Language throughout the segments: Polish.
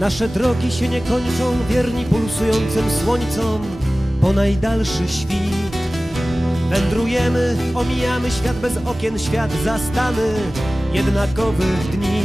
Nasze drogi się nie kończą, wierni pulsującym słońcom po najdalszy świt. Wędrujemy, omijamy świat bez okien, świat zastany jednakowych dni.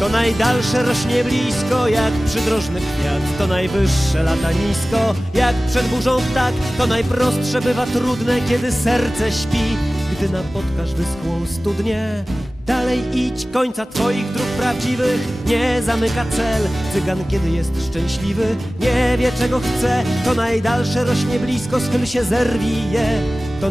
To najdalsze rośnie blisko, jak przydrożny kwiat, to najwyższe lata nisko, jak przed burzą ptak, to najprostsze bywa trudne, kiedy serce śpi, gdy napotkasz wyschłą studnię. Dalej idź, końca twoich dróg prawdziwych nie zamyka cel. Cygan, kiedy jest szczęśliwy, nie wie czego chce, to najdalsze rośnie blisko, schyl się, zerwij je, to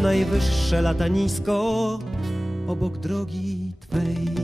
najwyższe lata nisko, obok drogi twej.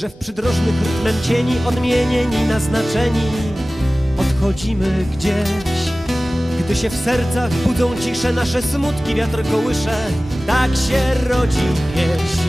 Drzew przydrożnych rytmem cieni odmienieni, naznaczeni Odchodzimy gdzieś. Gdy się w sercach budzą cisze Nasze smutki wiatr kołysze Tak się rodzi pieśń.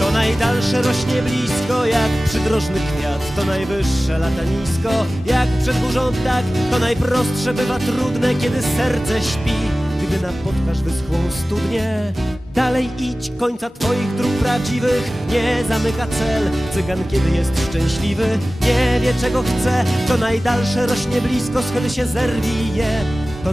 To najdalsze rośnie blisko Jak przydrożny kwiat To najwyższe lata nisko. Jak przed burzą ptak To najprostsze bywa trudne Kiedy serce śpi Gdy napotkasz wyschłą studnię Dalej idź, końca twoich dróg prawdziwych. Nie zamyka cel Cygan, kiedy jest szczęśliwy. Nie wie czego chce. To najdalsze rośnie blisko Schyl się, zerwij je To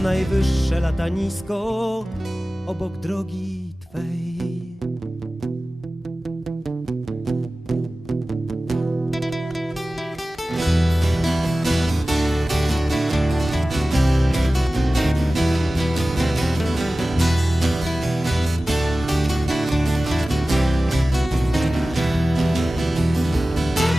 najwyższe lata nisko Obok drogi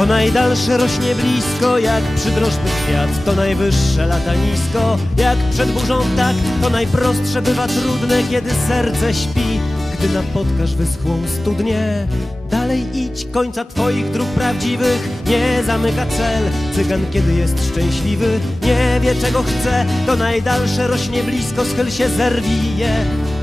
To najdalsze rośnie blisko, jak przydrożny kwiat To najwyższe lata nisko, jak przed burzą ptak To najprostsze bywa trudne, kiedy serce śpi. Gdy napotkasz wyschłą studnię Dalej idź, końca twoich dróg prawdziwych. Nie zamyka cel Cygan, kiedy jest szczęśliwy. Nie wie czego chce. To najdalsze rośnie blisko, schyl się, zerwij je.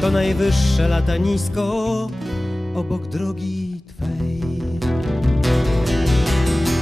To najwyższe lata nisko Obok drogi twej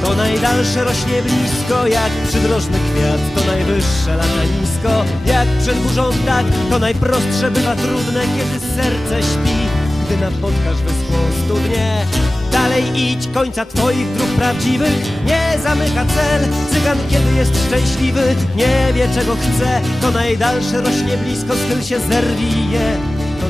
to najdalsze rośnie blisko, jak przydrożny kwiat. To najwyższe lata nisko, jak przed burzą ptak. To najprostsze bywa trudne, kiedy serce śpi Gdy napotkasz wyschłą studnię Dalej idź, końca twoich dróg prawdziwych. Nie zamyka cel, cygan kiedy jest szczęśliwy. Nie wie czego chce, to najdalsze rośnie blisko Schyl się, zerwij je, to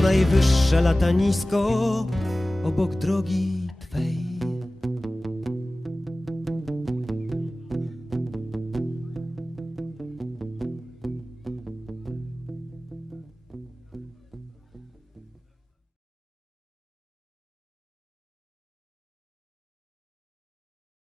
najwyższe lata nisko Obok drogi twej